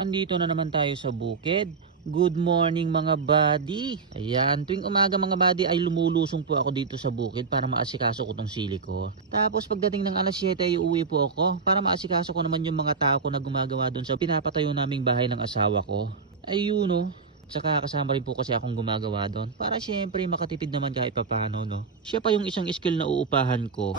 Andito na naman tayo sa bukid. Good morning mga buddy. Ayan, tuwing umaga mga buddy ay lumulusong po ako dito sa bukid para maasikaso ko tong sili ko. Tapos pagdating ng alas 7 ay uuwi po ako para maasikaso ko naman yung mga tao ko na gumagawa doon sa pinapatayo naming bahay ng asawa ko. Ayun no. Saka kasama rin po kasi akong gumagawa doon para syempre makatipid naman kahit papano no. Siya pa yung isang skill na uupahan ko.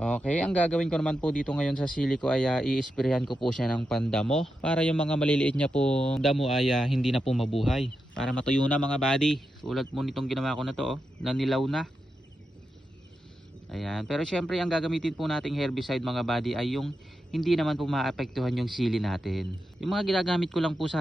Okay, ang gagawin ko naman po dito ngayon sa sili ko ay uh, i-sprayhan ko po siya ng pandamo para yung mga maliliit niya po damo ay ah, hindi na po mabuhay. Para matuyo na mga buddy. Tulad po nitong ginawa ko na to, oh, nanilaw na. Ayan, pero syempre ang gagamitin po nating herbicide mga buddy ay yung hindi naman po maapektuhan yung sili natin. Yung mga ginagamit ko lang po sa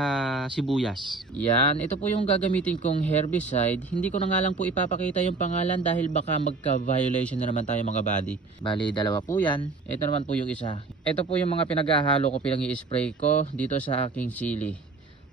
sibuyas. Yan, ito po yung gagamitin kong herbicide. Hindi ko na nga lang po ipapakita yung pangalan dahil baka magka-violation na naman tayo mga buddy. Bali, dalawa po yan. Ito naman po yung isa. Ito po yung mga pinaghahalo ko pinang i-spray ko dito sa aking sili.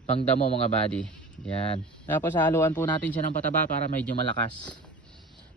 Pangdamo mga buddy. Yan. Tapos haluan po natin siya ng pataba para medyo malakas.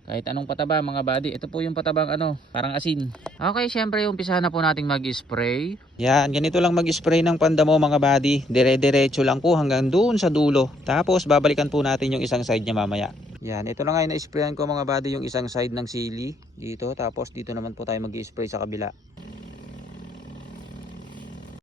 Kahit anong pataba mga buddy. Ito po yung patabang ano, parang asin. Okay, syempre umpisa na po nating mag-spray. Yan, ganito lang mag-spray ng pandamo mga buddy. Dire-diretso lang po hanggang doon sa dulo. Tapos babalikan po natin yung isang side niya mamaya. Yan, ito na nga yung na-sprayan ko mga buddy yung isang side ng sili dito. Tapos dito naman po tayo mag-spray sa kabila.